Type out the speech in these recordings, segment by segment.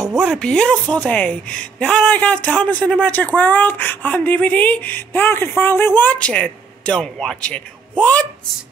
Wow, what a beautiful day! Now that I got Thomas in the Magic World on DVD, now I can finally watch it. Don't watch it. What?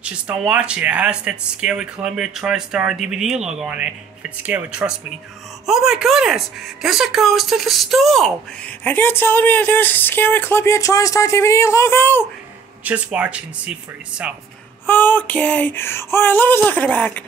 Just don't watch it. It has that scary Columbia TriStar DVD logo on it. If it's scary, trust me. Oh my goodness! There's a ghost to the stool! And you're telling me that there's a scary Columbia TriStar DVD logo? Just watch and see for yourself. Okay. Alright, let me look at the back.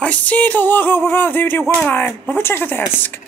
I see the logo without the DVD word on it. Let me check the disc.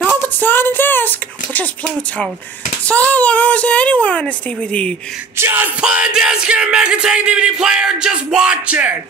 Nope, it's not on the disc, which is Bluetone. So that logo isn't anywhere on this DVD. Just put a disc in a Megatech DVD player and just watch it.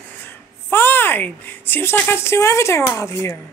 Fine. Seems like I have to do everything around here.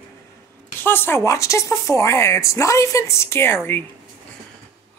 Plus, I watched this before, and it's not even scary.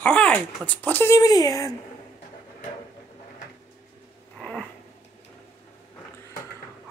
Alright, let's put the DVD in.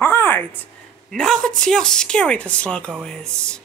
Alright, now let's see how scary this logo is.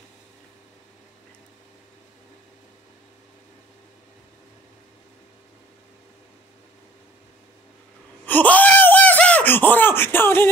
Oh no, what is that? Oh no, no, no,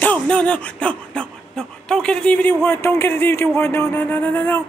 no, no, no, no, no, no, no, don't get a DVD word, don't get a DVD word, no, no, no, no, no, no.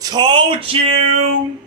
Told you!